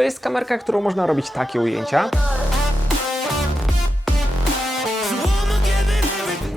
To jest kamerka, którą można robić takie ujęcia,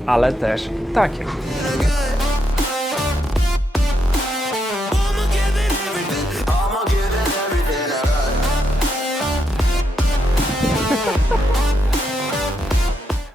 ale też takie.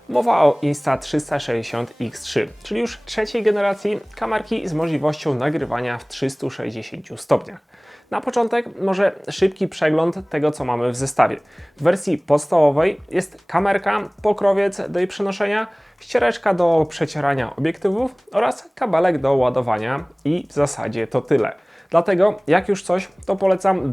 Mowa o Insta360X3, czyli już trzeciej generacji kamerki z możliwością nagrywania w 360 stopniach. Na początek może szybki przegląd tego, co mamy w zestawie. W wersji podstawowej jest kamerka, pokrowiec do jej przenoszenia, ściereczka do przecierania obiektywów oraz kabelek do ładowania i w zasadzie to tyle. Dlatego, jak już coś, to polecam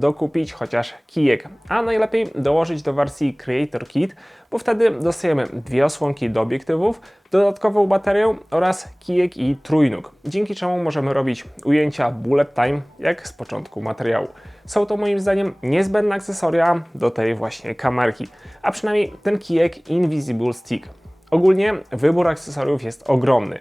dokupić chociaż kijek, a najlepiej dołożyć do wersji Creator Kit, bo wtedy dostajemy dwie osłonki do obiektywów, dodatkową baterię oraz kijek i trójnóg, dzięki czemu możemy robić ujęcia bullet time, jak z początku materiału. Są to moim zdaniem niezbędne akcesoria do tej właśnie kamerki, a przynajmniej ten kijek Invisible Stick. Ogólnie wybór akcesoriów jest ogromny.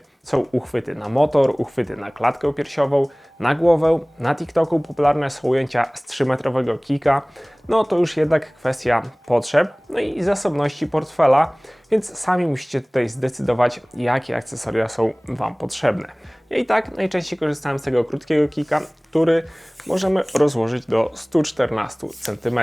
Są uchwyty na motor, uchwyty na klatkę piersiową, na głowę. Na TikToku popularne są ujęcia z 3-metrowego kika. No to już jednak kwestia potrzeb, no i zasobności portfela, więc sami musicie tutaj zdecydować, jakie akcesoria są Wam potrzebne. Ja i tak najczęściej korzystałem z tego krótkiego kika, który możemy rozłożyć do 114 cm.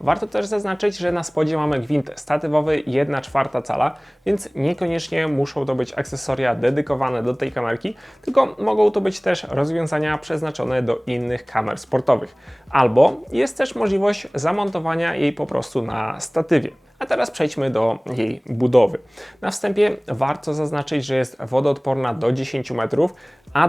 Warto też zaznaczyć, że na spodzie mamy gwint statywowy 1 czwarta cala, więc niekoniecznie muszą to być akcesoria dedykowane do tej kamerki, tylko mogą to być też rozwiązania przeznaczone do innych kamer sportowych. Albo jest też możliwość zamontowania jej po prostu na statywie. A teraz przejdźmy do jej budowy. Na wstępie warto zaznaczyć, że jest wodoodporna do 10 metrów, a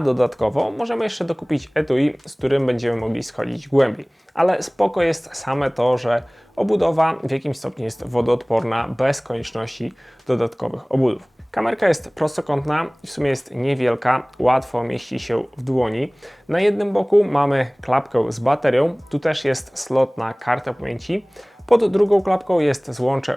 dodatkowo możemy jeszcze dokupić etui, z którym będziemy mogli schodzić głębiej. Ale spoko jest same to, że obudowa w jakimś stopniu jest wodoodporna bez konieczności dodatkowych obudów. Kamerka jest prostokątna w sumie jest niewielka, łatwo mieści się w dłoni. Na jednym boku mamy klapkę z baterią, tu też jest slot na kartę pamięci. Pod drugą klapką jest złącze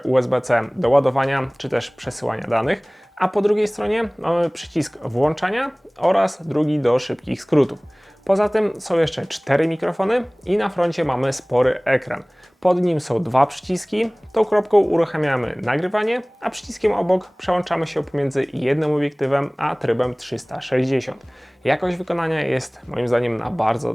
USB-C do ładowania czy też przesyłania danych, a po drugiej stronie mamy przycisk włączania oraz drugi do szybkich skrótów. Poza tym są jeszcze cztery mikrofony i na froncie mamy spory ekran. Pod nim są dwa przyciski. Tą kropką uruchamiamy nagrywanie, a przyciskiem obok przełączamy się pomiędzy jednym obiektywem a trybem 360. Jakość wykonania jest moim zdaniem na bardzo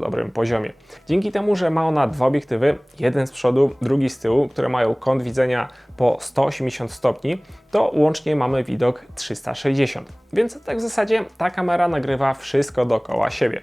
dobrym poziomie. Dzięki temu, że ma ona dwa obiektywy, jeden z przodu, drugi z tyłu, które mają kąt widzenia po 180 stopni, to łącznie mamy widok 360. Więc tak w zasadzie ta kamera nagrywa wszystko dookoła siebie.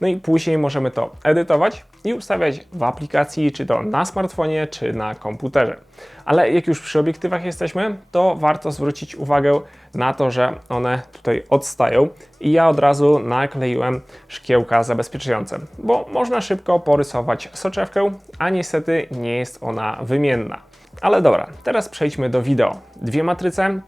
No i później możemy to edytować i ustawiać w aplikacji, czy to na smartfonie, czy na komputerze. Ale jak już przy obiektywach jesteśmy, to warto zwrócić uwagę na to, że one tutaj odstają i ja od razu nakleiłem szkiełka zabezpieczające, bo można szybko porysować soczewkę, a niestety nie jest ona wymienna. Ale dobra, teraz przejdźmy do wideo. Dwie matryce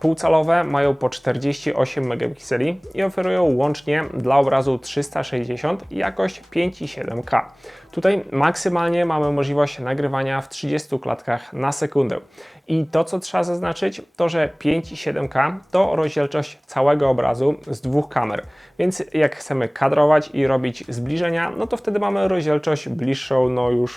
półcalowe mają po 48 megapikseli i oferują łącznie dla obrazu 360 jakość 5,7K. Tutaj maksymalnie mamy możliwość nagrywania w 30 klatkach na sekundę. I to, co trzeba zaznaczyć, to że 5,7K to rozdzielczość całego obrazu z dwóch kamer. Więc jak chcemy kadrować i robić zbliżenia, no to wtedy mamy rozdzielczość bliższą no już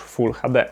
Full HD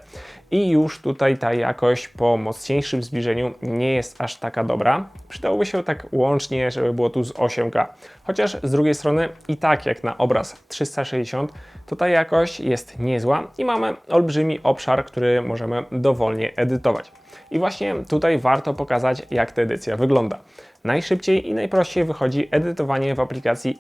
i już tutaj ta jakość po mocniejszym zbliżeniu nie jest aż taka dobra. Przydałoby się tak łącznie, żeby było tu z 8K. Chociaż z drugiej strony i tak jak na obraz 360, to ta jakość jest niezła i mamy olbrzymi obszar, który możemy dowolnie edytować. I właśnie tutaj warto pokazać, jak ta edycja wygląda. Najszybciej i najprościej wychodzi edytowanie w aplikacji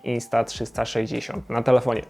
Insta360 na telefonie.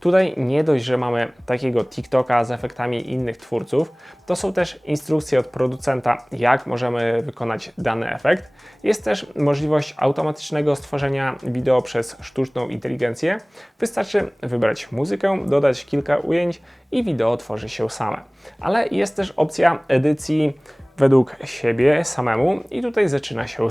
Tutaj nie dość, że mamy takiego TikToka z efektami innych twórców, to są też instrukcje od producenta, jak możemy wykonać dany efekt. Jest też możliwość automatycznego stworzenia wideo przez sztuczną inteligencję. Wystarczy wybrać muzykę, dodać kilka ujęć i wideo tworzy się same. Ale jest też opcja edycji według siebie samemu i tutaj zaczyna się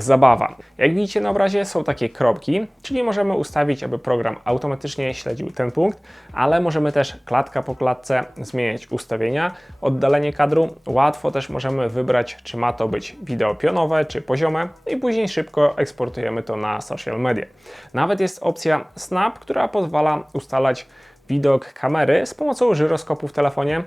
zabawa. Jak widzicie na obrazie są takie kropki, czyli możemy ustawić, aby program automatycznie śledził ten punkt, ale możemy też klatka po klatce zmieniać ustawienia, oddalenie kadru. Łatwo też możemy wybrać, czy ma to być wideo pionowe, czy poziome i później szybko eksportujemy to na social media. Nawet jest opcja Snap, która pozwala ustalać widok kamery z pomocą żyroskopu w telefonie,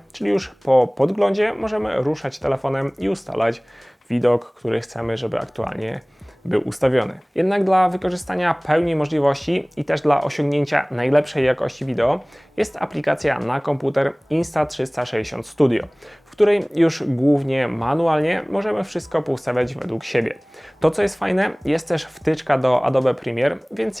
czyli już po podglądzie możemy ruszać telefonem i ustalać widok, który chcemy, żeby aktualnie był ustawiony. Jednak dla wykorzystania pełni możliwości i też dla osiągnięcia najlepszej jakości wideo jest aplikacja na komputer Insta360 Studio, której już głównie manualnie możemy wszystko poustawiać według siebie. To co jest fajne, jest też wtyczka do Adobe Premiere, więc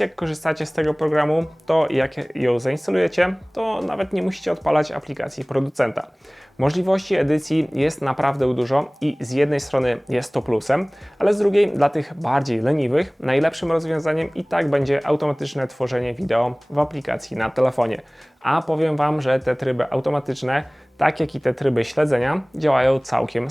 jak korzystacie z tego programu, to jak ją zainstalujecie, to nawet nie musicie odpalać aplikacji producenta. Możliwości edycji jest naprawdę dużo i z jednej strony jest to plusem, ale z drugiej dla tych bardziej leniwych najlepszym rozwiązaniem i tak będzie automatyczne tworzenie wideo w aplikacji na telefonie. A powiem Wam, że te tryby automatyczne, tak jak i te tryby śledzenia, działają całkiem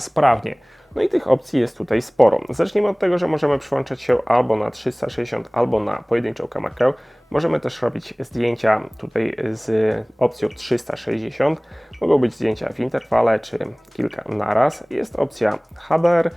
sprawnie. No i tych opcji jest tutaj sporo. Zacznijmy od tego, że możemy przyłączyć się albo na 360, albo na pojedynczą kamerkę. Możemy też robić zdjęcia tutaj z opcją 360. Mogą być zdjęcia w interwale czy kilka naraz. Jest opcja HDR,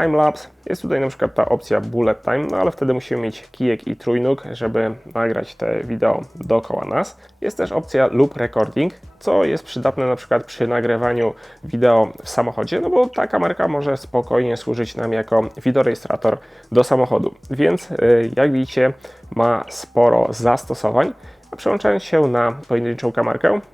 timelapse. Jest tutaj na przykład ta opcja bullet time, no ale wtedy musimy mieć kijek i trójnóg, żeby nagrać te wideo dookoła nas. Jest też opcja loop recording, co jest przydatne na przykład przy nagrywaniu wideo w samochodzie, no bo ta kamerka może spokojnie służyć nam jako wideorejestrator do samochodu. Więc y, jak widzicie ma sporo zastosowań. Przełączając się na pojedynczą kamerkę,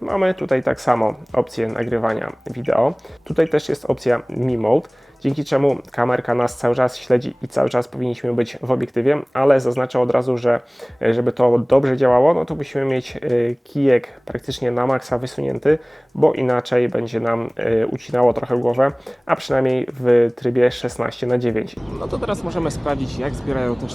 mamy tutaj tak samo opcję nagrywania wideo. Tutaj też jest opcja Mi Mode, dzięki czemu kamerka nas cały czas śledzi i cały czas powinniśmy być w obiektywie, ale zaznaczę od razu, że e, żeby to dobrze działało, no to musimy mieć e, kijek praktycznie na maksa wysunięty, bo inaczej będzie nam e, ucinało trochę głowę, a przynajmniej w trybie 16 na 9. No to teraz możemy sprawdzić, jak zbierają też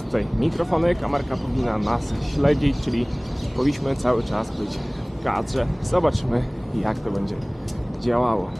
tutaj mikrofony. Kamerka powinna nas śledzić, czyli powinniśmy cały czas być w kadrze. Zobaczymy, jak to będzie działało.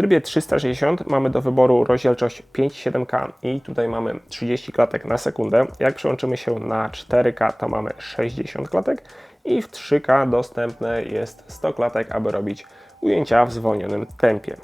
Trybie 360 mamy do wyboru rozdzielczość 5.7K i tutaj mamy 30 klatek na sekundę. Jak przełączymy się na 4K, to mamy 60 klatek i w 3K dostępne jest 100 klatek, aby robić ujęcia w zwolnionym tempie.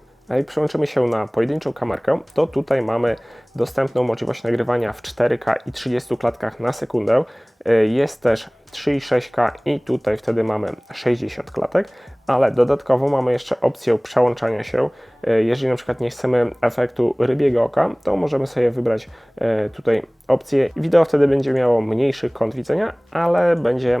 A jak przełączymy się na pojedynczą kamerkę, to tutaj mamy dostępną możliwość nagrywania w 4K i 30 klatkach na sekundę. E, jest też 3,6K i tutaj wtedy mamy 60 klatek, ale dodatkowo mamy jeszcze opcję przełączania się. E, jeżeli na przykład nie chcemy efektu rybiego oka, to możemy sobie wybrać e, tutaj opcję. Wideo wtedy będzie miało mniejszy kąt widzenia, ale będzie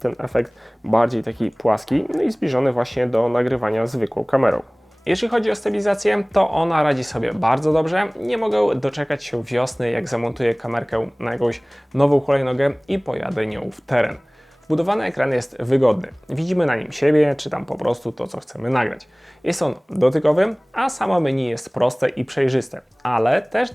ten efekt bardziej taki płaski no i zbliżony właśnie do nagrywania zwykłą kamerą. Jeśli chodzi o stabilizację, to ona radzi sobie bardzo dobrze. Nie mogę doczekać się wiosny, jak zamontuję kamerkę na jakąś nową hulajnogę i pojadę nią w teren. Wbudowany ekran jest wygodny. Widzimy na nim siebie, czy tam po prostu to, co chcemy nagrać. Jest on dotykowy, a samo menu jest proste i przejrzyste, ale też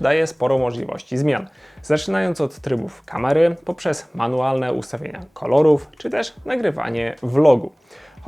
daje sporo możliwości zmian. Zaczynając od trybów kamery, poprzez manualne ustawienia kolorów, czy też nagrywanie vlogu.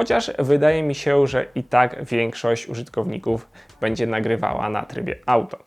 Chociaż wydaje mi się, że i tak większość użytkowników będzie nagrywała na trybie auto.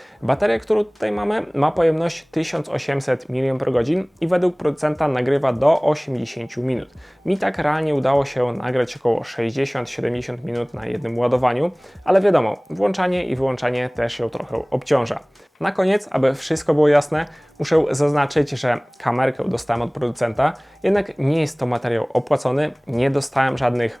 Bateria, którą tutaj mamy, ma pojemność 1800 mAh i według producenta nagrywa do 80 minut. Mi tak realnie udało się nagrać około 60-70 minut na jednym ładowaniu, ale wiadomo, włączanie i wyłączanie też ją trochę obciąża. Na koniec, aby wszystko było jasne, muszę zaznaczyć, że kamerkę dostałem od producenta, jednak nie jest to materiał opłacony, nie dostałem żadnych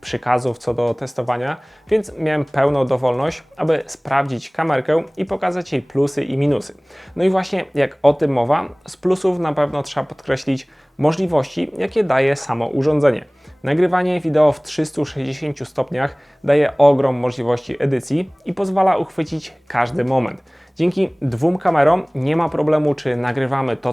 przykazów co do testowania, więc miałem pełną dowolność, aby sprawdzić kamerkę i pokazać jej plusy i minusy. No i właśnie jak o tym mowa, z plusów na pewno trzeba podkreślić możliwości, jakie daje samo urządzenie. Nagrywanie wideo w 360 stopniach daje ogrom możliwości edycji i pozwala uchwycić każdy moment. Dzięki dwóm kamerom nie ma problemu, czy nagrywamy to,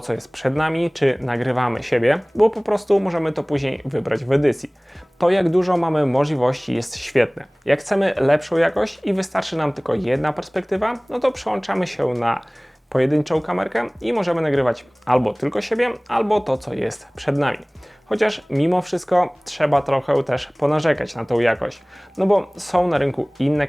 co jest przed nami, czy nagrywamy siebie, bo po prostu możemy to później wybrać w edycji. To, jak dużo mamy możliwości, jest świetne. Jak chcemy lepszą jakość i wystarczy nam tylko jedna perspektywa, no to przełączamy się na pojedynczą kamerkę i możemy nagrywać albo tylko siebie, albo to, co jest przed nami. Chociaż mimo wszystko trzeba trochę też ponarzekać na tą jakość, no bo są na rynku inne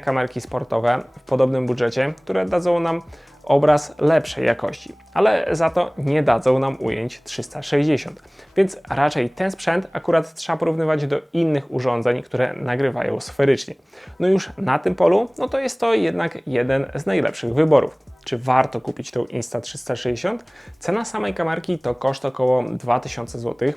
kamerki sportowe w podobnym budżecie, które dadzą nam obraz lepszej jakości, ale za to nie dadzą nam ujęć 360. Więc raczej ten sprzęt akurat trzeba porównywać do innych urządzeń, które nagrywają sferycznie. No już na tym polu, no to jest to jednak jeden z najlepszych wyborów. Czy warto kupić tą Insta360. Cena samej kamerki to koszt około 2000 zł.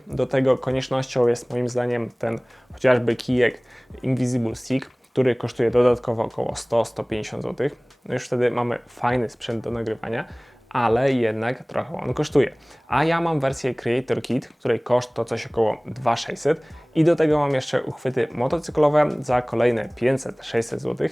Do tego koniecznością jest moim zdaniem ten chociażby kijek Invisible Stick, który kosztuje dodatkowo około 100-150 zł. No już wtedy mamy fajny sprzęt do nagrywania, ale jednak trochę on kosztuje. A ja mam wersję Creator Kit, której koszt to coś około 2600 i do tego mam jeszcze uchwyty motocyklowe za kolejne 500-600 zł.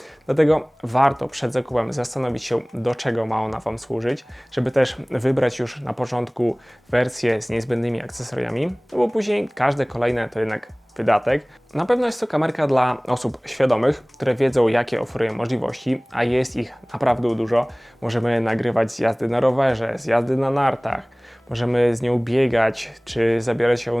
Dlatego warto przed zakupem zastanowić się, do czego ma ona Wam służyć, żeby też wybrać już na początku wersję z niezbędnymi akcesoriami, no bo później każde kolejne to jednak wydatek. Na pewno jest to kamerka dla osób świadomych, które wiedzą, jakie oferuje możliwości, a jest ich naprawdę dużo. Możemy nagrywać z jazdy na rowerze, z jazdy na nartach, możemy z nią biegać, czy zabierać ją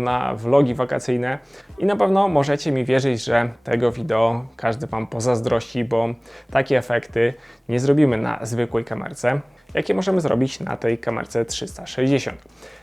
na vlogi wakacyjne. I na pewno możecie mi wierzyć, że tego wideo każdy Wam pozazdrości, bo takie efekty nie zrobimy na zwykłej kamerce jakie możemy zrobić na tej kamerce 360.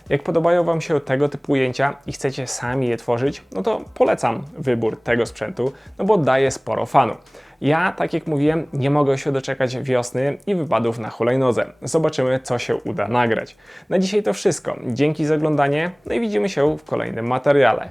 Jak podobają Wam się tego typu ujęcia i chcecie sami je tworzyć, no to polecam wybór tego sprzętu, no bo daje sporo fanu. Ja, tak jak mówiłem, nie mogę się doczekać wiosny i wypadów na hulajnodze. Zobaczymy, co się uda nagrać. Na dzisiaj to wszystko. Dzięki za oglądanie, no i widzimy się w kolejnym materiale.